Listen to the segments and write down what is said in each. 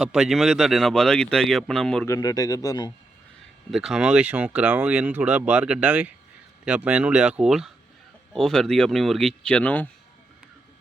ਆਪਾਂ ਜਿਵੇਂ ਕਿ ਤੁਹਾਡੇ ਨਾਲ ਵਾਅਦਾ ਕੀਤਾ ਕਿ ਆਪਣਾ ਮੁਰਗਨ ਅੰਡਰਟੇਕਰ ਤੁਹਾਨੂੰ ਦਿਖਾਵਾਂਗੇ, ਸ਼ੌਂਕ ਕਰਾਵਾਂਗੇ, ਇਹਨੂੰ ਥੋੜਾ ਬਾਹਰ ਕੱਢਾਂਗੇ ਤੇ ਆਪਾਂ ਇਹਨੂੰ ਲਿਆ ਖੋਲ ਉਹ ਫਿਰਦੀ ਆਪਣੀ ਮੁਰਗੀ ਚਨੋ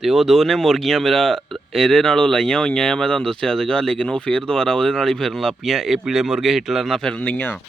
ਤੇ ਉਹ ਦੋਨੇ ਮੁਰਗੀਆਂ ਮੇਰਾ ਇਹਦੇ ਨਾਲੋਂ ਲਾਈਆਂ ਹੋਈਆਂ ਆ, ਮੈਂ ਤੁਹਾਨੂੰ ਦੱਸਿਆ ਸੀਗਾ, ਲੇਕਿਨ ਉਹ ਫੇਰ ਦੁਬਾਰਾ ਉਹਦੇ ਨਾਲ ਹੀ ਫਿਰਨ ਲੱਗ ਪਈਆਂ। ਇਹ ਪੀਲੇ ਮੁਰਗੇ ਹਿਟਲਰ ਨਾਲ ਫਿਰਨਦੀਆਂ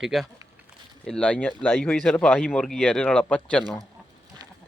ਠੀਕ ਆ? ਇਹ ਲਾਈਆਂ, ਲਾਈ ਹੋਈ ਸਿਰਫ ਆਹੀ ਮੁਰਗੀ ਆ, ਇਹਦੇ ਨਾਲ ਆਪਾਂ ਚਨੋ।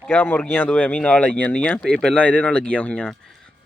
ਕਿਆ ਮੁਰਗੀਆਂ ਦੋ ਐਵੇਂ ਨਾਲ ਆਈ ਜਾਂਦੀਆਂ, ਇਹ ਪਹਿਲਾਂ ਇਹਦੇ ਨਾਲ ਲੱਗੀਆਂ ਹੋਈਆਂ।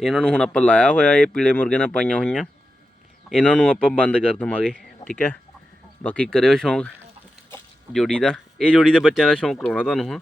ਇਹਨਾਂ ਨੂੰ ਹੁਣ ਆਪਾਂ ਲਾਇਆ ਹੋਇਆ, ਇਹ ਪੀਲੇ ਮੁਰਗੇ ਨਾਲ ਪਾਈਆਂ ਹੋਈਆਂ। ਇਹਨਾਂ ਨੂੰ ਆਪਾਂ ਬੰਦ ਕਰ ਦਵਾਂਗੇ, ਠੀਕ ਹੈ? ਬਾਕੀ ਕਰਿਓ ਸ਼ੌਂਕ ਜੋੜੀ ਦਾ। ਇਹ ਜੋੜੀ ਦੇ ਬੱਚਿਆਂ ਦਾ ਸ਼ੌਂਕ ਕਰਾਉਣਾ ਤੁਹਾਨੂੰ ਹੁਣ।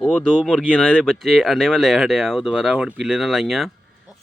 ਉਹ ਦੋ ਮੁਰਗੀਆਂ ਨਾਲ ਇਹਦੇ ਬੱਚੇ ਅੰਡੇ ਮੈਂ ਲੈ ਹਟਿਆ, ਉਹ ਦੁਬਾਰਾ ਹੁਣ ਪੀਲੇ ਨਾਲ ਲਾਈਆਂ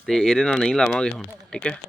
ਤੇ ਇਹਦੇ ਨਾਲ ਨਹੀਂ ਲਾਵਾਂਗੇ ਹੁਣ, ਠੀਕ ਹੈ?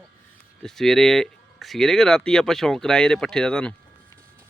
ਤੇ ਸਵੇਰੇ ਸਵੇਰੇ ਕਿ ਰਾਤੀ ਆਪਾਂ ਸ਼ੌਂਕ ਕਰਾਏ ਇਹਦੇ ਪੱਠੇ ਦਾ ਤੁਹਾਨੂੰ?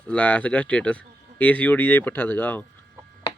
ਲਾਇਆ ਸੀਗਾ ਸਟੇਟਸ ਏਸ ਜੋੜੀ ਦਾ ਹੀ ਪੱਠਾ ਸੀਗਾ ਉਹ,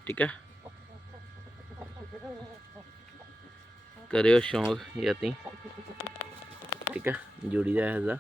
ਠੀਕ ਹੈ? ਕਰਿਓ ਸ਼ੌਂਕ ਯਾਤੀ। ਠੀਕ ਹੈ ਜੋੜੀ ਦਾ ਹੈ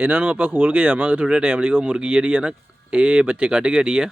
ਇਹਨਾਂ ਨੂੰ ਆਪਾਂ ਖੋਲ ਕੇ ਜਾਵਾਂਗੇ ਥੋੜੇ ਟਾਈਮ ਲਈ, ਉਹ ਮੁਰਗੀ ਜਿਹੜੀ ਆ ਨਾ, ਇਹ ਬੱਚੇ ਕੱਢ ਕੇ ਅੜੀ ਆ।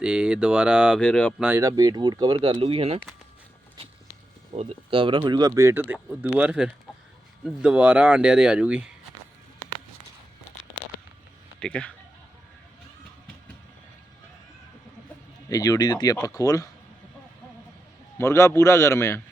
ਤੇ ਦੁਬਾਰਾ ਫਿਰ ਆਪਣਾ ਜਿਹੜਾ ਬੇਟ ਬੂਟ ਕਵਰ ਕਰ ਲੂਗੀ ਹੈ ਨਾ ਉਹ ਕਵਰ ਹੋ ਜਾਊਗਾ ਬੇਟ ਤੇ ਉਹ ਦੁਬਾਰਾ ਫਿਰ ਦੁਬਾਰਾ ਆਂਡਿਆਂ 'ਤੇ ਆ ਜਾਊਗੀ। ਠੀਕ ਹੈ ਇਹ ਜੋੜੀ ਦਿੱਤੀ ਆਪਾਂ ਖੋਲ ਮੁਰਗਾ ਪੂਰਾ ਗਰਮ ਹੈ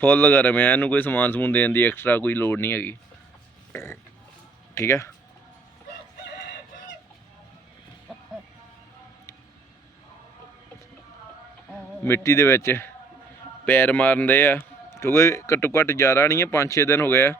ਫੁੱਲ ਗਰਮ ਆ ਇਹਨੂੰ ਕੋਈ ਸਮਾਨ ਸਮੂਨ ਦੇਣ ਦੀ ਐਕਸਟਰਾ ਕੋਈ ਲੋੜ ਨਹੀਂ ਹੈਗੀ। ਠੀਕ ਹੈ? ਮਿੱਟੀ ਦੇ ਵਿੱਚ ਪੈਰ ਮਾਰਨ ਦੇ ਆ, ਕਿਉਂਕਿ ਘੱਟੋ ਘੱਟ ਜ਼ਿਆਦਾ ਨਹੀਂ ਹੈ 5-6 ਦਿਨ ਹੋ ਗਏ ਆ,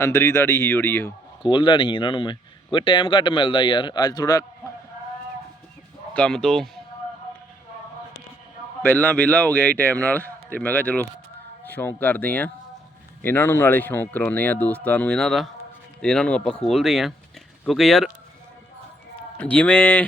ਅੰਦਰ ਹੀ ਦਾੜੀ ਹੀ ਜੋੜੀ ਇਹ ਖੋਲਦਾ ਨਹੀਂ ਇਹਨਾਂ ਨੂੰ ਮੈਂ। ਕੋਈ ਟਾਈਮ ਘੱਟ ਮਿਲਦਾ ਯਾਰ, ਅੱਜ ਥੋੜਾ ਕੰਮ ਤੋਂ ਪਹਿਲਾਂ ਵਿਹਲਾ ਹੋ ਗਿਆ ਸੀ ਟਾਈਮ ਨਾਲ, ਤੇ ਮੈਂ ਕਿਹਾ ਚਲੋ ਸ਼ੌਂਕ ਕਰਦੇ ਆ। ਇਹਨਾਂ ਨੂੰ ਨਾਲੇ ਸ਼ੌਂਕ ਕਰਾਉਨੇ ਆ ਦੋਸਤਾਂ ਨੂੰ ਇਹਨਾਂ ਦਾ ਤੇ ਇਹਨਾਂ ਨੂੰ ਆਪਾਂ ਖੋਲਦੇ ਆ। ਕਿਉਂਕਿ ਯਾਰ ਜਿਵੇਂ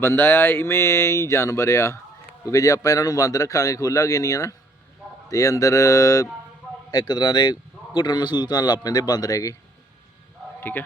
ਬੰਦਾ ਆ, ਇਵੇਂ ਹੀ ਜਾਨਵਰ ਆ। ਕਿਉਂਕਿ ਜੇ ਆਪਾਂ ਇਹਨਾਂ ਨੂੰ ਬੰਦ ਰੱਖਾਂਗੇ, ਖੋਲਾਂਗੇ ਨਹੀਂ ਨਾ ਤੇ ਅੰਦਰ ਇੱਕ ਤਰ੍ਹਾਂ ਦੇ ਘੁੱਟਣ ਮਹਿਸੂਸ ਕਰਨ ਲੱਗ ਪੈਂਦੇ ਬੰਦ ਰਹਿ ਗਏ ਠੀਕ ਹੈ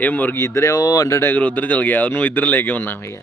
ਇਹ ਮੁਰਗੀ ਇੱਧਰ ਆ, ਉਹ ਅੰਡਰਟੇਕਰ ਉੱਧਰ ਚਲ ਗਿਆ। ਉਹਨੂੰ ਇੱਧਰ ਲੈ ਕੇ ਆਉਣਾ ਹੈ ਯਾਰ।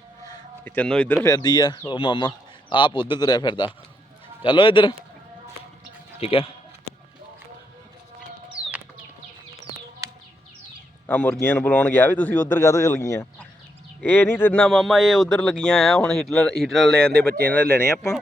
ਤੇ ਚੰਨੋ ਇੱਧਰ ਫਿਰਦੀ ਆ, ਉਹ ਮਾਮਾ ਆਪ ਉੱਧਰ ਤੁਰਿਆ ਫਿਰਦਾ। ਚਲੋ ਇੱਧਰ। ਠੀਕ ਹੈ। ਆ ਮੁਰਗੀਆਂ ਨੂੰ ਬੁਲਾਉਣ ਗਿਆ ਵੀ ਤੁਸੀਂ ਉੱਧਰ ਕਾਹਤੋਂ ਚਲ ਗਈਆਂ ਇਹ ਨਹੀਂ ਤੇਨਾ ਮਾਮਾ, ਇਹ ਉੱਧਰ ਲੱਗੀਆਂ ਆ, ਹੁਣ ਹਿਟਲਰ ਹਿਟਲਰ ਲੈਣ ਦੇ ਬੱਚੇ ਨਾਲ ਲੈਣੇ ਆਪਾਂ।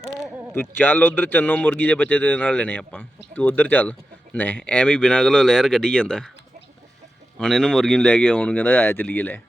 ਤੂੰ ਚੱਲ ਉੱਧਰ ਚੰਨੋ ਮੁਰਗੀ ਦੇ ਬੱਚੇ ਤੇਰੇ ਨਾਲ ਲੈਣੇ ਆਪਾਂ। ਤੂੰ ਉੱਧਰ ਚੱਲ। ਨਹੀਂ, ਐਵੇਂ ਬਿਨਾਂ ਗਲੋ ਲਹਿਰ ਕੱਢੀ ਜਾਂਦਾ। ਹੁਣ ਇਹਨੂੰ ਮੁਰਗੀ ਨੂੰ ਲੈ ਕੇ ਆਉਣ ਕਹਿੰਦਾ, ਆਇਆ ਚੱਲੀਏ ਲੈ।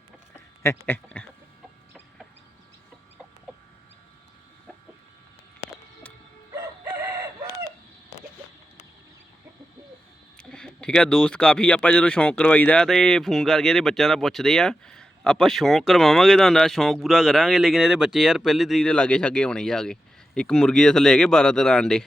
ਠੀਕ ਹੈ, ਦੋਸਤ ਕਾਫੀ ਆਪਾਂ ਜਦੋਂ ਸ਼ੌਂਕ ਕਰਵਾਈਦਾ ਤੇ ਫੋਨ ਕਰਕੇ ਇਹਦੇ ਬੱਚਿਆਂ ਦਾ ਪੁੱਛਦੇ ਆ। ਆਪਾਂ ਸ਼ੌਂਕ ਕਰਵਾਵਾਂਗੇ ਤੁਹਾਡਾ ਸ਼ੌਂਕ ਪੂਰਾ ਕਰਾਂਗੇ, ਲੇਕਿਨ ਇਹਦੇ ਬੱਚੇ ਯਾਰ ਪਹਿਲੀ ਤਰੀਕ ਦੇ ਲਾਗੇ ਛਾਗੇ ਹੋਣੇ ਜਾ ਕੇ। ਇੱਕ ਮੁਰਗੀ ਦੇ ਥੱਲੇ ਹੈਗੇ 12 13 ਅੰਡੇ,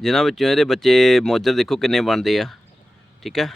ਜਿਨ੍ਹਾਂ ਵਿੱਚੋਂ ਇਹਦੇ ਬੱਚੇ ਮੌਜਰ ਦੇਖੋ ਕਿੰਨੇ ਬਣਦੇ ਆ। ਠੀਕ ਹੈ,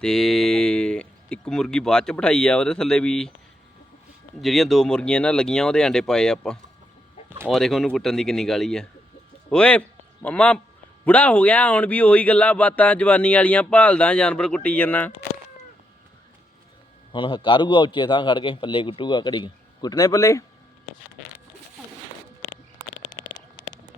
ਤੇ ਇੱਕ ਮੁਰਗੀ ਬਾਅਦ ਚ ਬਿਠਾਈ ਆ, ਉਹਦੇ ਥੱਲੇ ਵੀ ਜਿਹੜੀਆਂ ਦੋ ਮੁਰਗੀਆਂ ਨਾ ਲੱਗੀਆਂ, ਉਹਦੇ ਅੰਡੇ ਪਾਏ ਆਪਾਂ। ਔਰ ਦੇਖੋ, ਉਹਨੂੰ ਕੁੱਟਣ ਦੀ ਕਿੰਨੀ ਗਾਲੀ ਆ। ਓਏ, ਮੰਮਾ ਬੁੜਾ ਹੋ ਗਿਆ ਹੁਣ ਵੀ ਉਹੀ ਗੱਲਾਂ ਬਾਤਾਂ ਜਵਾਨੀ ਵਾਲੀਆਂ ਭਾਲਦਾ ਜਾਨਵਰ ਕੁੱਟੀ ਜਾਂਦਾ। ਹੁਣ ਕਰੂਗਾ ਉੱਚੇ ਥਾਂ ਖੜ ਕੇ ਪੱਲੇ ਕੁੱਟੂਗਾ ਘੜੀ ਕੁੱਟਨੇ ਪੱਲੇ?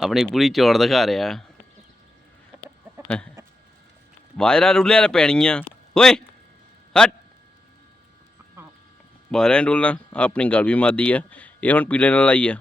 ਆਪਣੀ ਪੂਰੀ ਚੌੜ ਦਿਖਾ ਰਿਹਾ। ਬਾਜਰਾ ਰੁੱਲਿਆ ਰ ਪੈਣੀਆਂ। ਓਏ ਹਟ! ਬਾਹਰਾਂ ਡੋਲਣਾ, ਆਪਣੀ ਗੱਲ ਵੀ ਮਾਦੀ ਆ। ਇਹ ਹੁਣ ਪੀਲੇ ਨਾਲ ਆਈ ਆ।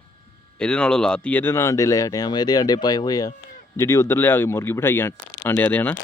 ਇਹਦੇ ਨਾਲੋਂ ਲਾਤੀ, ਇਹਦੇ ਨਾਲ ਅੰਡੇ ਲੈ ਹਟਿਆ ਮੈਂ, ਇਹਦੇ ਅੰਡੇ ਪਾਏ ਹੋਏ ਆ। ਜਿਹੜੀ ਉਧਰ ਲਿਆ ਕੇ ਮੁਰਗੀ ਬਿਠਾਈ ਆ, ਅੰਡਿਆਂ ਦੇ, ਹਨਾ?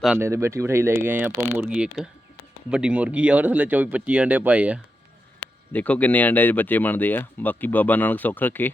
ਧਾਨੇ ਦੇ ਬੈਠੀ ਬਿਠਾਈ ਲੈ ਕੇ ਆਏ ਆਪਾਂ ਮੁਰਗੀ ਇੱਕ। ਵੱਡੀ ਮੁਰਗੀ ਆ, ਉਹਦੇ ਥੱਲੇ 24 25 ਅੰਡੇ ਪਾਏ ਆ। ਦੇਖੋ ਕਿੰਨੇ ਅੰਡੇ 'ਚ ਬੱਚੇ ਬਣਦੇ ਆ। ਬਾਕੀ ਬਾਬਾ ਨਾਨਕ ਸੁੱਖ ਰੱਖੇ।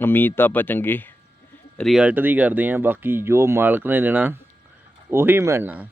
ਉਮੀਦ ਤਾਂ ਆਪਾਂ ਚੰਗੇ ਰਿਜ਼ਲਟ ਦੀ ਕਰਦੇ ਆ। ਬਾਕੀ ਜੋ ਮਾਲਕ ਨੇ ਦੇਣਾ, ਉਹੀ ਮਿਲਣਾ।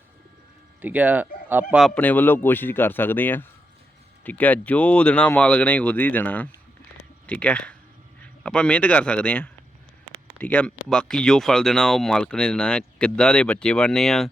ਠੀਕ ਹੈ ਆਪਾਂ ਆਪਣੇ ਵੱਲੋਂ ਕੋਸ਼ਿਸ਼ ਕਰ ਸਕਦੇ ਆ। ਠੀਕ ਹੈ, ਜੋ ਦੇਣਾ ਮਾਲਕ ਨੇ ਖੁਦ ਹੀ ਦੇਣਾ। ਠੀਕ ਹੈ, ਆਪਾਂ ਮਿਹਨਤ ਕਰ ਸਕਦੇ ਆ ਠੀਕ ਹੈ, ਬਾਕੀ ਜੋ ਫਲ ਦੇਣਾ ਉਹ ਮਾਲਕ ਨੇ ਦੇਣਾ ਹੈ। ਕਿੱਦਾਂ ਦੇ ਬੱਚੇ ਬਣਨੇ ਆ,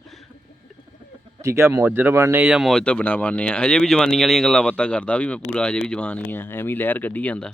ਠੀਕ ਹੈ, ਮੌਜਰ ਬਣਨੇ ਜਾਂ ਮੌਜ ਤੋਂ ਬਿਨਾ ਬਣਨੇ ਆ। ਹਜੇ ਵੀ ਜਵਾਨੀ ਵਾਲੀਆਂ ਗੱਲਾਂ ਬਾਤਾਂ ਕਰਦਾ ਵੀ ਮੈਂ ਪੂਰਾ, ਹਜੇ ਵੀ ਜਵਾਨ ਹੀ ਆ। ਐਵੇਂ ਲਹਿਰ ਕੱਢੀ ਜਾਂਦਾ।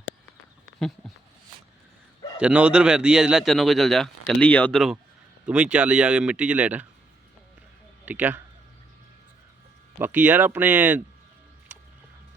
ਚੰਨੋ ਉਧਰ ਫਿਰਦੀ ਆ ਜਿਹੜਾ ਚੰਨੋ ਕੋ ਚਲ ਜਾ। ਕੱਲੀ ਆ ਉਧਰ ਉਹ। ਤੂੰ ਵੀ ਚੱਲ ਜਾ ਕੇ ਮਿੱਟੀ 'ਚ ਲੈਟ। ਠੀਕ ਆ ਬਾਕੀ ਯਾਰ ਆਪਣੇ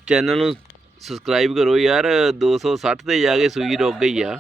ਚੈਨਲ ਨੂੰ ਸਬਸਕ੍ਰਾਈਬ ਕਰੋ ਯਾਰ 260 ਤੇ ਜਾ ਕੇ ਸੂਈ ਰੁਕ ਗਈ ਆ।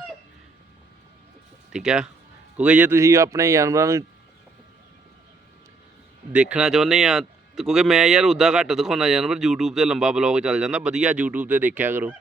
ਠੀਕ ਆ? ਕਿਉਂਕਿ ਜੇ ਤੁਸੀਂ ਆਪਣੇ ਜਾਨਵਰਾਂ ਨੂੰ ਦੇਖਣਾ ਚਾਹੁੰਦੇ ਆ, ਤੇ ਕਿਉਂਕਿ ਮੈਂ ਯਾਰ ਉਦਾਂ ਘੱਟ ਦਿਖਾਉਣਾ ਜਾਨਵਰ, YouTube ਤੇ ਲੰਬਾ ਬਲੌਗ ਚੱਲ ਜਾਂਦਾ, ਵਧੀਆ YouTube ਤੇ ਦੇਖਿਆ ਕਰੋ।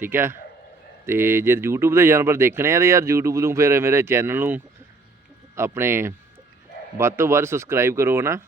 ਠੀਕ ਆ? ਤੇ ਜੇ YouTube ਤੇ ਜਾਨਵਰ ਦੇਖਣੇ ਆ, ਤੇ ਯਾਰ YouTube ਨੂੰ ਫਿਰ ਮੇਰੇ ਚੈਨਲ ਨੂੰ ਆਪਣੇ ਵੱਧ ਤੋਂ ਵੱਧ ਸਬਸਕ੍ਰਾਈਬ ਕਰੋ ਨਾ,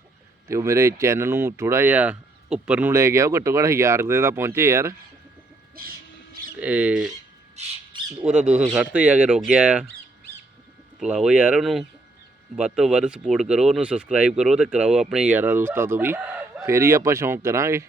ਤੇ ਉਹ ਮੇਰੇ ਚੈਨਲ ਨੂੰ ਥੋੜਾ ਜਿਹਾ ਉੱਪਰ ਨੂੰ ਲੈ ਗਿਆ, ਉਹ ਘੱਟੋ ਘੱਟ 1000 ਰੁਪਏ ਦਾ ਪਹੁੰਚੇ ਯਾਰ। ਤੇ ਉਹਦਾ 260 ਤੇ ਜਾ ਕੇ ਰੁਕ ਗਿਆ ਆ। ਪਲਾਓ ਯਾਰ ਉਹਨੂੰ। ਵੱਧ ਤੋਂ ਵੱਧ ਸਪੋਰਟ ਕਰੋ ਉਹਨੂੰ ਸਬਸਕ੍ਰਾਈਬ ਕਰੋ ਤੇ ਕਰਾਓ ਆਪਣੇ ਯਾਰਾਂ ਦੋਸਤਾਂ ਤੋਂ ਵੀ। ਫੇਰ ਹੀ ਆਪਾਂ ਸ਼ੌਂਕ ਕਰਾਂਗੇ,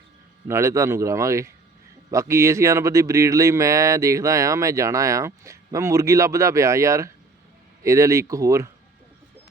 ਨਾਲੇ ਤੁਹਾਨੂੰ ਕਰਾਵਾਂਗੇ। ਬਾਕੀ ਇਸ ਜਾਨਵਰ ਦੀ ਬਰੀਡ ਲਈ ਮੈਂ ਦੇਖਦਾ ਆ, ਮੈਂ ਜਾਣਾ ਆ। ਮੈਂ ਮੁਰਗੀ ਲੱਭਦਾ ਪਿਆ ਯਾਰ, ਇਹਦੇ ਲਈ ਇੱਕ ਹੋਰ।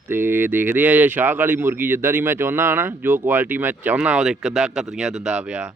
ਤੇ ਦੇਖਦੇ ਆ ਜੇ ਸ਼ਾਹਕ ਵਾਲੀ ਮੁਰਗੀ ਜਿੱਦਾਂ ਦੀ ਮੈਂ ਚਾਹੁੰਦਾ ਆ ਨਾ, ਜੋ ਕੁਆਲਿਟੀ ਮੈਂ ਚਾਹੁੰਦਾ ਉਹਦੇ ਕਿੱਦਾਂ ਕਤਰੀਆਂ ਦਿੰਦਾ ਪਿਆ।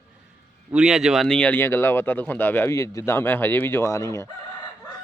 ਪੂਰੀਆਂ ਜਵਾਨੀ ਵਾਲੀਆਂ ਗੱਲਾਂ ਬਾਤਾਂ ਦਿਖਾਉਂਦਾ ਪਿਆ ਵੀ ਜਿੱਦਾਂ ਮੈਂ ਹਜੇ ਵੀ ਜਵਾਨ ਹੀ ਆ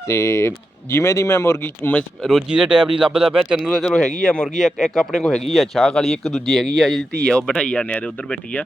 ਤੇ ਜਿਵੇਂ ਦੀ ਮੈਂ ਮੁਰਗੀ ਮ- ਰੋਜੀ ਦੇ ਟੈਬ ਦੀ ਲੱਭਦਾ ਪਿਆ, ਚੰਨੂ ਤਾਂ ਚਲੋ ਹੈਗੀ ਆ ਮੁਰਗੀ, ਇੱਕ ਇੱਕ ਆਪਣੇ ਕੋ ਹੈਗੀ ਆ ਛਾਹ ਵਾਲੀ ਇੱਕ ਦੂਜੀ ਹੈਗੀ ਆ, ਜਿਹਦੀ ਧੀ ਆ, ਉਹ ਬਿਠਾਈ ਆ ਨਿਆਰੇ ਉਧਰ ਬੈਠੀ ਆ।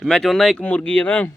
ਤੇ ਮੈਂ ਚਾਹੁੰਦਾ ਇੱਕ ਮੁਰਗੀ ਹੈ ਨਾ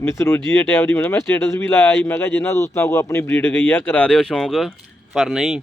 ਮਿਸ ਰੋਜੀ ਦੇ ਟੈਬ ਦੀ ਮਿਲੇ ਮੈਂ ਸਟੇਟਸ ਵੀ ਲਾਇਆ ਸੀ, ਮੈਂ ਕਿਹਾ ਜਿਨ੍ਹਾਂ ਦੋਸਤਾਂ ਕੋ ਆਪਣੀ ਬਰੀਡ ਗਈ ਆ, ਕਰਾ ਦਿਓ ਸ਼ੌਂਕ, ਪਰ ਨਹੀਂ।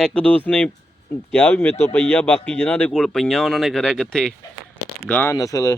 ਇੱਕ ਦੋਸਤ ਨੇ ਕਿਹਾ ਵੀ ਮੇਰੇ ਤੋਂ ਪਈ ਆ ਬਾਕੀ ਜਿਨ੍ਹਾਂ ਦੇ ਕੋਲ ਪਈਆਂ ਉਹਨਾਂ ਨੇ ਕਰਿਆ ਕਿੱਥੇ? ਗਾਂ ਨਸਲ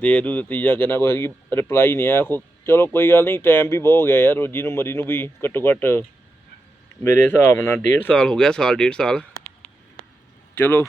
ਦੇ ਦੂ ਦਿੱਤੀ ਜਾਂ ਕਿਹਨਾਂ ਕੋਈ ਹੈਗੀ ਰਿਪਲਾਈ ਨਹੀਂ ਆਇਆ। ਚਲੋ ਕੋਈ ਗੱਲ ਨਹੀਂ ਟਾਈਮ ਵੀ ਬਹੁਤ ਹੋ ਗਿਆ ਯਾਰ, ਰੋਜੀ ਨੂੰ, ਮਰੀ ਨੂੰ ਵੀ ਘੱਟੋ ਘੱਟ ਮੇਰੇ ਹਿਸਾਬ ਨਾਲ ਡੇਢ ਸਾਲ ਹੋ ਗਿਆ, ਸਾਲ ਡੇਢ ਸਾਲ। ਚਲੋ,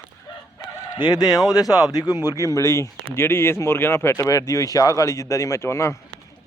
ਦੇਖਦੇ ਆ ਉਹਦੇ ਹਿਸਾਬ ਦੀ ਕੋਈ ਮੁਰਗੀ ਮਿਲੀ, ਜਿਹੜੀ ਇਸ ਮੁਰਗੇ ਨਾਲ ਫਿੱਟ ਬੈਠਦੀ ਹੋਈ ਸ਼ਾਹ ਕਾਲੀ ਜਿੱਦਾਂ ਦੀ ਮੈਂ ਚਾਹੁੰਦਾ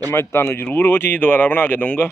ਤੇ ਮੈਂ ਤੁਹਾਨੂੰ ਜ਼ਰੂਰ ਉਹ ਚੀਜ਼ ਦੁਬਾਰਾ ਬਣਾ ਕੇ ਦਊਂਗਾ।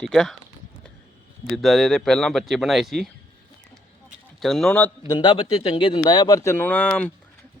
ਠੀਕ ਹੈ? ਜਿੱਦਾਂ ਦੇ ਇਹਦੇ ਪਹਿਲਾਂ ਬੱਚੇ ਬਣਾਏ ਸੀ। ਚੰਨੋ ਨਾ ਦਿੰਦਾ ਬੱਚੇ ਚੰਗੇ ਦਿੰਦਾ ਆ, ਪਰ ਚੰਨੋ ਨਾ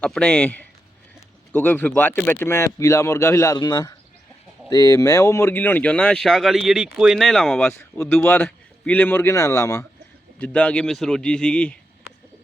ਆਪਣੇ, ਕਿਉਂਕਿ ਫਿਰ ਬਾਅਦ ਚ ਵਿੱਚ ਮੈਂ ਪੀਲਾ ਮੁਰਗਾ ਵੀ ਲਾ ਦਿੰਦਾ। ਤੇ ਮੈਂ ਉਹ ਮੁਰਗੀ ਲਿਆਉਣੀ ਚਾਹੁੰਦਾ ਸ਼ਾਹ ਵਾਲੀ ਜਿਹੜੀ ਇੱਕੋ ਇਹਨਾਂ ਹੀ ਲਾਵਾਂ ਬਸ। ਉਦੋਂ ਬਾਅਦ ਪੀਲੇ ਮੁਰਗੇ ਨਾਲ ਲਾਵਾਂ। ਜਿੱਦਾਂ ਕਿ ਮਿਸ ਰੋਜੀ ਸੀਗੀ,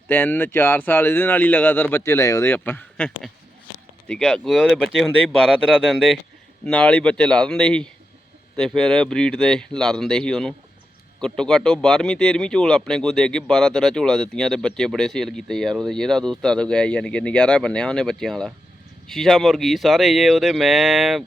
ਤਿੰਨ ਚਾਰ ਸਾਲ ਇਹਦੇ ਨਾਲ ਹੀ ਲਗਾਤਾਰ ਬੱਚੇ ਲਏ ਉਹਦੇ ਆਪਾਂ। ਠੀਕ ਆ, ਕੋਈ ਉਹਦੇ ਬੱਚੇ ਹੁੰਦੇ ਸੀ 12 13 ਦਿਨ ਦੇ, ਨਾਲ ਹੀ ਬੱਚੇ ਲਾ ਦਿੰਦੇ ਸੀ। ਤੇ ਫਿਰ ਬਰੀਡ ਤੇ ਲਾ ਦਿੰਦੇ ਸੀ ਉਹਨੂੰ। ਘੱਟੋ ਘੱਟ ਉਹ 12ਵੀਂ 13ਵੀਂ ਝੋਲ ਆਪਣੇ ਕੋਲ ਦੇ ਅੱਗੇ 12 13 ਝੋਲਾ ਦਿੱਤੀਆਂ ਤੇ ਬੱਚੇ ਬੜੇ ਸੇਲ ਕੀਤੇ ਯਾਰ, ਉਹਦੇ ਜਿਹੜਾ ਦੋਸਤਾਂ ਤੋਂ ਗਿਆ ਯਾਨੀ ਕਿ ਨਜ਼ਾਰਾ ਬੰਨਿਆ ਉਹਨੇ ਬੱਚਿਆਂ ਵਾਲਾ। ਸ਼ੀਸ਼ਾ ਮੁਰਗੀ ਸਾਰੇ ਜੇ ਉਹਦੇ ਮੈਂ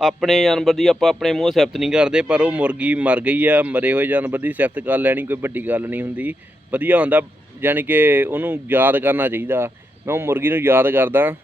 ਆਪਣੇ ਜਾਨਵਰ ਦੀ ਆਪਾਂ ਆਪਣੇ ਮੂੰਹ ਸਿਫਤ ਨਹੀਂ ਕਰਦੇ, ਪਰ ਉਹ ਮੁਰਗੀ ਮਰ ਗਈ ਆ, ਮਰੇ ਹੋਏ ਜਾਨਵਰ ਦੀ ਸਿਫਤ ਕਰ ਲੈਣੀ ਕੋਈ ਵੱਡੀ ਗੱਲ ਨਹੀਂ ਹੁੰਦੀ। ਵਧੀਆ ਹੁੰਦਾ, ਯਾਨੀ ਕਿ ਉਹਨੂੰ ਯਾਦ ਕਰਨਾ ਚਾਹੀਦਾ। ਮੈਂ ਉਹ ਮੁਰਗੀ ਨੂੰ ਯਾਦ ਕਰਦਾ,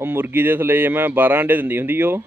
ਉਹ ਮੁਰਗੀ ਦੇ ਥੱਲੇ ਜੇ ਮੈਂ 12 ਅੰਡੇ ਦਿੰਦੀ ਹੁੰਦੀ ਉਹ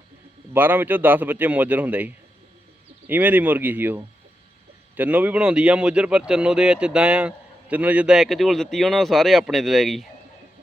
12 ਵਿੱਚੋਂ 10 ਬੱਚੇ ਮੋਜਰ ਹੁੰਦੇ ਸੀ। ਇਵੇਂ ਦੀ ਮੁਰਗੀ ਸੀ ਉਹ। ਚੰਨੋ ਵੀ ਬਣਾਉਂਦੀ ਆ ਮੋਜਰ, ਪਰ ਚੰਨੋ ਦੇ ਵਿੱਚ ਇਦਾਂ ਆ, ਚੰਨੋ ਨੇ ਜਿੱਦਾਂ ਇੱਕ ਝੋਲ ਦਿੱਤੀ ਉਹਨਾਂ ਸਾਰੇ ਆਪਣੇ ਤੇ ਲੈ ਗਈ।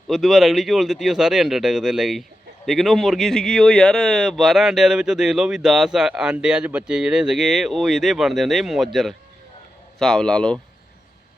ਉਦੋਂ ਬਾਅਦ ਅਗਲੀ ਝੋਲ ਦਿੱਤੀ, ਉਹ ਸਾਰੇ ਅੰਡਰਟੇਕ ਤੇ ਲੈ ਗਈ। ਲੇਕਿਨ ਉਹ ਮੁਰਗੀ ਸੀਗੀ, ਉਹ ਯਾਰ 12 ਅੰਡਿਆਂ ਦੇ ਵਿੱਚੋਂ ਦੇਖ ਲਓ ਵੀ 10 ਅੰਡਿਆਂ 'ਚ ਬੱਚੇ ਜਿਹੜੇ ਸੀਗੇ, ਉਹ ਇਹਦੇ ਬਣਦੇ ਹੁੰਦੇ ਮੋਜਰ। ਹਿਸਾਬ ਲਾ ਲਓ।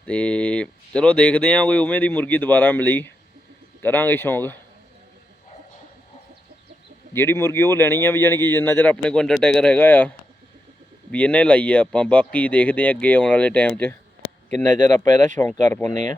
ਤੇ ਚਲੋ ਦੇਖਦੇ ਆ, ਕੋਈ ਉਵੇਂ ਦੀ ਮੁਰਗੀ ਦੁਬਾਰਾ ਮਿਲੀ। ਕਰਾਂਗੇ ਸ਼ੌਂਕ। ਜਿਹੜੀ ਮੁਰਗੀ ਉਹ ਲੈਣੀ ਆ ਵੀ ਯਾਨੀ ਕਿ ਜਿੰਨਾ ਚਿਰ ਆਪਣੇ ਕੋਲ ਅੰਡਰਟੇਕਰ ਹੈਗਾ ਆ ਵੀ ਇਹਨੇ ਲਾਈਏ ਆਪਾਂ ਬਾਕੀ ਦੇਖਦੇ ਆ ਅੱਗੇ ਆਉਣ ਵਾਲੇ ਟਾਈਮ 'ਚ ਕਿੰਨਾ ਚਿਰ ਆਪਾਂ ਇਹਦਾ ਸ਼ੌਂਕ ਕਰ ਪਾਉਂਦੇ ਆ।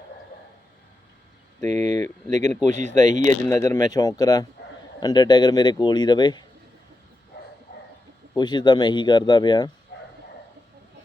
ਤੇ ਲੇਕਿਨ ਕੋਸ਼ਿਸ਼ ਤਾਂ ਇਹੀ ਹੈ ਜਿੰਨਾ ਚਿਰ ਮੈਂ ਸ਼ੌਂਕ ਕਰਾਂ ਅੰਡਰਟੇਕਰ ਮੇਰੇ ਕੋਲ ਹੀ ਰਵੇ। ਕੋਸ਼ਿਸ਼ ਤਾਂ ਮੈਂ ਇਹੀ ਕਰਦਾ ਪਿਆ।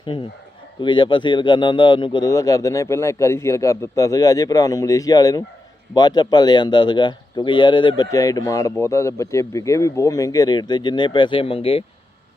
ਕਿਉਂਕਿ ਜੇ ਆਪਾਂ ਸੇਲ ਕਰਨਾ ਹੁੰਦਾ ਉਹਨੂੰ ਕਦੋਂ ਦਾ ਕਰ ਦੇਣਾ ਸੀ, ਪਹਿਲਾਂ ਇੱਕ ਵਾਰੀ ਸੇਲ ਕਰ ਦਿੱਤਾ ਸੀਗਾ ਅਜੇ ਭਰਾ ਨੂੰ ਮਲੇਸ਼ੀਆ ਵਾਲੇ ਨੂੰ। ਬਾਅਦ ਚ ਆਪਾਂ ਲੈ ਆਂਦਾ ਸੀਗਾ। ਕਿਉਂਕਿ ਯਾਰ ਇਹਦੇ ਬੱਚਿਆਂ ਦੀ ਡਿਮਾਂਡ ਬਹੁਤ ਆ ਤੇ ਬੱਚੇ ਵਿਕੇ ਵੀ ਬਹੁਤ ਮਹਿੰਗੇ ਰੇਟ ਤੇ ਜਿੰਨੇ ਪੈਸੇ ਮੰਗੇ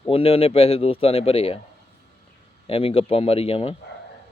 ਉਹਨੇ ਉਹਨੇ ਪੈਸੇ ਦੋਸਤਾਂ ਨੇ ਭਰੇ ਆ। ਐਵੇਂ ਗੱਪਾਂ ਮਾਰੀ ਜਾਵਾਂ।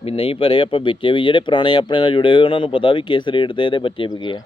ਵੀ ਨਹੀਂ ਭਰੇ, ਆਪਾਂ ਵੇਚੇ ਵੀ। ਜਿਹੜੇ ਪੁਰਾਣੇ ਆਪਣੇ ਨਾਲ ਜੁੜੇ ਹੋਏ, ਉਹਨਾਂ ਨੂੰ ਪਤਾ ਵੀ ਕਿਸ ਰੇਟ ਤੇ ਇਹਦੇ ਬੱਚੇ ਵਿਕੇ ਆ।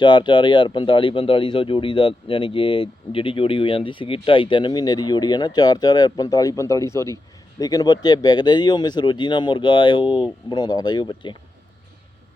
4-4000 45 4500 ਜੋੜੀ ਦਾ, ਯਾਨੀ ਕਿ ਜਿਹੜੀ ਜੋੜੀ ਹੋ ਜਾਂਦੀ ਸੀਗੀ 2.5-3 ਮਹੀਨੇ ਦੀ ਜੋੜੀ ਹੈ ਨਾ 4-4000 45 4500 ਦੀ। ਲੇਕਿਨ ਬੱਚੇ ਵਿਕਦੇ ਜੀ ਉਹ ਮਿਸ ਰੋਜੀ ਨਾਲ ਮੁਰਗਾ ਇਹੋ ਬਣਾਉਂਦਾ ਹੁੰਦਾ ਜੀ ਉਹ ਬੱਚੇ।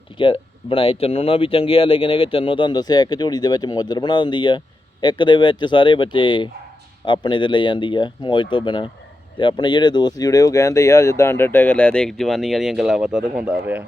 ਠੀਕ ਹੈ, ਬਣਾਏ ਚੰਨੋ ਨਾਲ ਵੀ ਚੰਗੇ ਆ, ਲੇਕਿਨ ਇਹ ਕਿ ਚੰਨੋ ਤੁਹਾਨੂੰ ਦੱਸਿਆ, ਇੱਕ ਝੋਲੀ ਦੇ ਵਿੱਚ ਮੌਜਰ ਬਣਾ ਦਿੰਦੀ ਆ। ਇੱਕ ਦੇ ਵਿੱਚ ਸਾਰੇ ਬੱਚੇ ਆਪਣੇ ਤੇ ਲੈ ਜਾਂਦੀ ਆ, ਮੌਜ ਤੋਂ ਬਿਨਾ। ਤੇ ਆਪਣੇ ਜਿਹੜੇ ਦੋਸਤ ਜੁੜੇ, ਉਹ ਕਹਿੰਦੇ, ਯਾਰ, ਜਿੱਦਾਂ ਅੰਡਰਟੇਕਰ ਲੈ ਦੇ, ਇੱਕ ਜਵਾਨੀ ਵਾਲੀਆਂ ਗੱਲਾਂ ਬਾਤਾਂ ਦਿਖਾਉਂਦਾ ਪਿਆ।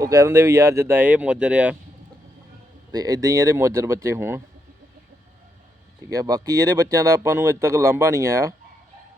ਉਹ ਕਹਿ ਦਿੰਦੇ ਵੀ, ਯਾਰ, ਜਿੱਦਾਂ ਇਹ ਮੌਜਰ ਆ, ਤੇ ਇਦਾਂ ਹੀ ਇਹਦੇ ਮੌਜਰ ਬੱਚੇ ਹੋਣ। ਠੀਕ ਹੈ ਬਾਕੀ ਇਹਦੇ ਬੱਚਿਆਂ ਦਾ ਆਪਾਂ ਨੂੰ ਅਜੇ ਤੱਕ ਲਾਂਭਾ ਨਹੀਂ ਆਇਆ।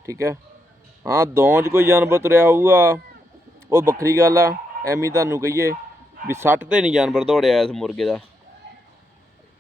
ਠੀਕ ਹੈ ਹਾਂ ਦੌਂਜ ਕੋਈ ਜਾਨਵਰ ਤੁਰਿਆ ਹੋਊਗਾ, ਉਹ ਵੱਖਰੀ ਗੱਲ ਆ, ਐਵੇਂ ਤੁਹਾਨੂੰ ਕਹੀਏ ਵੀ ਸੱਟ ਤੇ ਨਹੀਂ ਜਾਨਵਰ ਦੌੜਿਆ ਇਸ ਮੁਰਗੇ ਦਾ।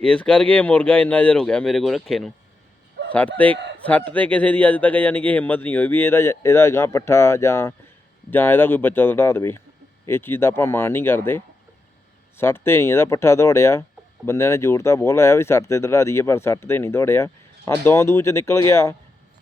ਇਸ ਕਰਕੇ ਇਹ ਮੁਰਗਾ ਇੰਨਾ ਚਿਰ ਹੋ ਗਿਆ ਮੇਰੇ ਕੋਲ ਰੱਖੇ ਨੂੰ। ਸੱਟ ਤੇ ਸੱਟ ਤੇ ਕਿਸੇ ਦੀ ਅੱਜ ਤੱਕ ਯਾਨੀ ਕਿ ਹਿੰਮਤ ਨਹੀਂ ਹੋਈ ਵੀ ਇਹਦਾ ਇਹਦਾ ਗਾਂ ਪੱਠਾ ਜਾਂ ਜਾਂ ਇਹਦਾ ਕੋਈ ਬੱਚਾ ਦੜਾ ਦੇਵੇ। ਇਹ ਚੀਜ਼ ਦਾ ਆਪਾਂ ਮਾਣ ਨਹੀਂ ਕਰਦੇ। ਸੱਟ ਤੇ ਨਹੀਂ ਇਹਦਾ ਪੱਠਾ ਦੌੜਿਆ। ਬੰਦਿਆਂ ਨੇ ਜ਼ੋਰ ਤਾਂ ਬਹੁਤ ਲਾਇਆ ਵੀ ਸੱਟ ਤੇ ਦੜਾ ਦਈਏ ਪਰ ਸੱਟ ਤੇ ਨਹੀਂ ਦੌੜਿਆ। ਹਾਂ ਦੋ ਦੂ ਚ ਨਿਕਲ ਗਿਆ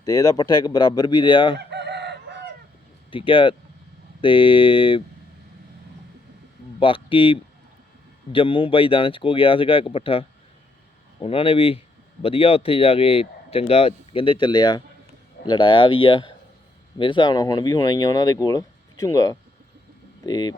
ਤੇ ਇਹਦਾ ਪੱਠਾ ਇੱਕ ਬਰਾਬਰ ਵੀ ਰਿਹਾ। ਠੀਕ ਹੈ ਤੇ ਬਾਕੀ ਜੰਮੂ ਬਾਈ ਦਾਨਸ਼ ਕੋ ਗਿਆ ਸੀਗਾ ਇੱਕ ਪੱਠਾ। ਉਹਨਾਂ ਨੇ ਵੀ ਵਧੀਆ ਉੱਥੇ ਜਾ ਕੇ ਚੰਗਾ ਕਹਿੰਦੇ ਚੱਲਿਆ, ਲੜਾਇਆ ਵੀ ਆ। ਮੇਰੇ ਹਿਸਾਬ ਨਾਲ ਹੁਣ ਵੀ ਹੋਣਾ ਹੀ ਆ ਉਹਨਾਂ ਦੇ ਕੋਲ ਪੁੱਛੂੰਗਾ ਤੇ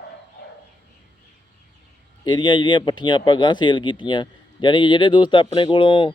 ਇਹਦੀਆਂ ਜਿਹੜੀਆਂ ਪੱਠੀਆਂ ਆਪਾਂ ਗਾਂ ਸੇਲ ਕੀਤੀਆਂ ਯਾਨੀ ਕਿ ਜਿਹੜੇ ਦੋਸਤ ਆਪਣੇ ਕੋਲੋਂ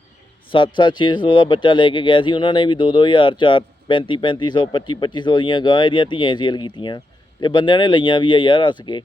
7-7 600 ਦਾ ਬੱਚਾ ਲੈ ਕੇ ਗਿਆ ਸੀ, ਉਹਨਾਂ ਨੇ ਵੀ 2-2000 4 35 3500 25 2500 ਦੀਆਂ ਗਾਂ ਇਹਦੀਆਂ ਧੀਆਂ ਸੇਲ ਕੀਤੀਆਂ। ਤੇ ਬੰਦਿਆਂ ਨੇ ਲਈਆਂ ਵੀ ਆ ਯਾਰ ਹੱਸ ਕੇ,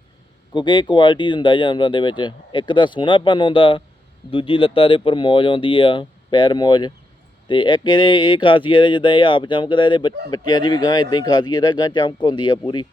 ਕਿਉਂਕਿ ਇਹ ਕੁਆਲਿਟੀ ਦਿੰਦਾ ਜਾਨਵਰਾਂ ਦੇ ਵਿੱਚ। ਇੱਕ ਤਾਂ ਸੋਹਣਾਪਨ ਆਉਂਦਾ, ਦੂਜੀ ਲੱਤਾਂ ਦੇ ਉੱਪਰ ਮੌਜ ਆਉਂਦੀ ਆ, ਪੈਰ ਮੌਜ। ਤੇ ਇੱਕ ਇਹਦੇ, ਇਹ ਖਾਸੀਅਤ ਹੈ ਜਿੱਦਾਂ ਇਹ ਆਪ ਚਮਕਦਾ, ਇਹਦੇ ਬੱਚ- ਬੱਚਿਆਂ ਦੀ ਵੀ ਗਾਂ ਇਦਾਂ ਹੀ ਖਾਸੀਅਤ ਹੈ ਗਾਂ ਚਮਕ ਆਉਂਦੀ ਆ ਪੂਰੀ।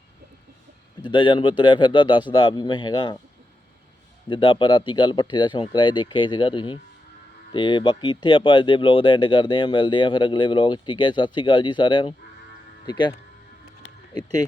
ਜਿੱਦਾਂ ਜਾਨਵਰ ਤੁਰਿਆ ਫਿਰਦਾ, ਦੱਸਦਾ ਵੀ ਮੈਂ ਹੈਗਾ। ਜਿੱਦਾਂ ਆਪਾਂ ਰਾਤੀ ਕੱਲ ਪੱਠੇ ਦਾ ਸ਼ੌਂਕ ਰਾਏ ਦੇਖਿਆ ਸੀਗਾ ਤੁਸੀਂ। ਤੇ ਬਾਕੀ ਇੱਥੇ ਆਪਾਂ ਅੱਜ ਦੇ ਵਲੌਗ ਦਾ ਐਂਡ ਕਰਦੇ ਹਾਂ, ਮਿਲਦੇ ਹਾਂ ਫਿਰ ਅਗਲੇ ਵਲੌਗ 'ਚ, ਠੀਕ ਹੈ? ਸਤਿ ਸ਼੍ਰੀ ਅਕਾਲ ਜੀ ਸਾਰਿਆਂ ਨੂੰ, ਠੀਕ ਹੈ? ਇੱਥੇ।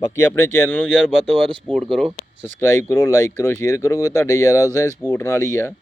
ਬਾਕੀ ਆਪਣੇ ਚੈਨਲ ਨੂੰ ਯਾਰ ਵੱਧ ਤੋਂ ਵੱਧ ਸਪੋਰਟ ਕਰੋ ਸਬਸਕ੍ਰਾਈਬ ਕਰੋ ਲਾਈਕ ਕਰੋ ਸ਼ੇਅਰ ਕਰੋ, ਕਿਉਂਕਿ ਤੁਹਾਡੇ ਯਾਰਾਂ ਦੇ ਸਪੋਰਟ ਨਾਲ ਹੀ ਆ,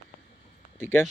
ਠੀਕ ਹੈ?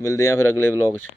ਮਿਲਦੇ ਹਾਂ ਫਿਰ ਅਗਲੇ ਵਲੌਗ 'ਚ।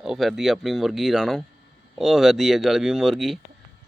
ਉਹ ਫਿਰਦੀ ਆਪਣੀ ਮੁਰਗੀ ਰਾਣੋ। ਉਹ ਫਿਰਦੀ ਹੈ ਗਲਵੀ ਮੁਰਗੀ।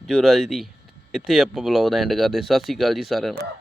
ਜੋਰਾ ਜੀ ਦੀ। ਇੱਥੇ ਆਪਾਂ ਵਲੌਗ ਦਾ ਐਂਡ ਕਰਦੇ ਸਤਿ ਸ਼੍ਰੀ ਅਕਾਲ ਜੀ ਸਾਰਿਆਂ ਨੂੰ।